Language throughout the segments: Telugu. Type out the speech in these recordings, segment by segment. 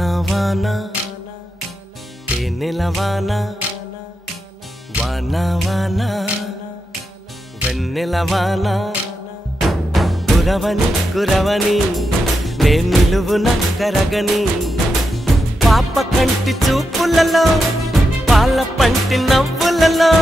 వాన తేనెల వాన వాన వాన వెన్నెల వాన. కురవని కురవని నేను నిలువున కరగని పాప కంటి చూపులలో పాల పంటి నవ్వులలో.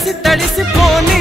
తడిసి తడిసి పోని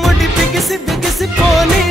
ముడి బిగిసి బిగిసి పోని.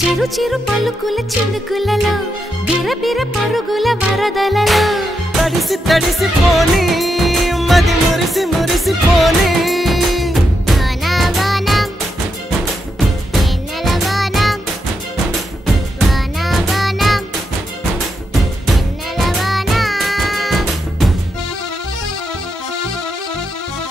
చిరు చిరు పలుకుల చినుకులలో బిరబిర పరుగుల వరదలలో. తడిసి తడిసి పోని మది మురిసి మురిసి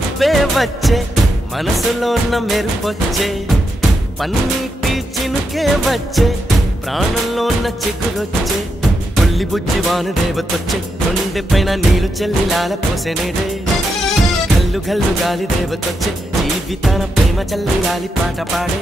ముంగిట్లో వచ్చే మనసులో ఉన్న మెరుపొచ్చే పన్నీటి చినుకే వచ్చే ప్రాణంలో ఉన్న చిగురొచ్చే పుల్లి బుజ్జి వాను దేవతొచ్చే కొండె పైన నీరు చెల్లి లాల పోసెనేడే. గల్లు గల్లు గాలి దేవతొచ్చే జీవితాన ప్రేమ చల్లి గాలి పాట పాడే.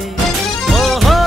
ఓహో!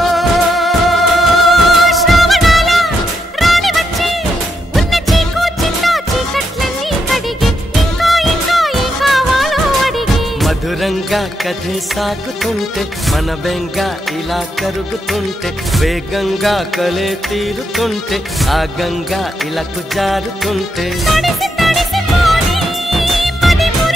మధురంగా కథే సాగుతుంటే మన బెంగా ఇలా కరుగుతుంటే వేగంగా కలే తీరుతుంటే ఆ గంగా ఇలా కుజారుతుంటే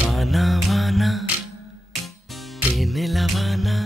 వానా వానా తేనెల వానా?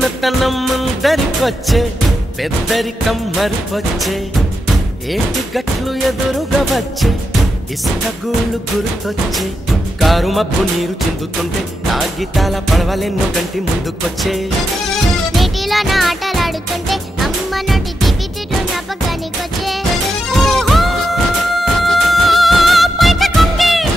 చిన్నతనం ముందరికొచ్చే పెద్దరికం మరుపొచ్చే ఏటి గట్లు ఎదురుగా వచ్చే ఇసుక గూళ్ళు గుర్తొచ్చే. కారు మబ్బు నీరు చిందుతుంటే గీతాల పడవలెన్నో కంటి ముందుకొచ్చే. నీటిలో నా ఆటలాడుతుంటే అమ్మ నోటి తిప్పి తిట్టు నప్పగానికొచ్చే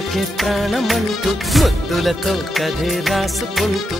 ఒకే ప్రాణమంటూ ముద్దులతో కథే రాసుకుంటూ.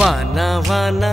వాన వాన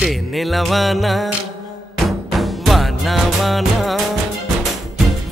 తేనెల వాన వాన వాన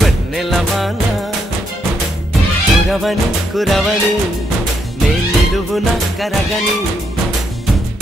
వెన్నెల వాన. కురవని కురవని నేను కరగని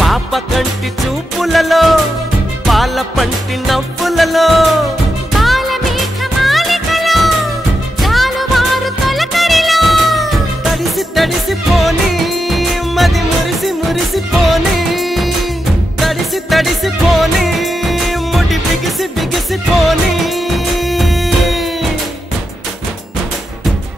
పాప కంటి చూపులలో పాల పంటి నవ్వులలో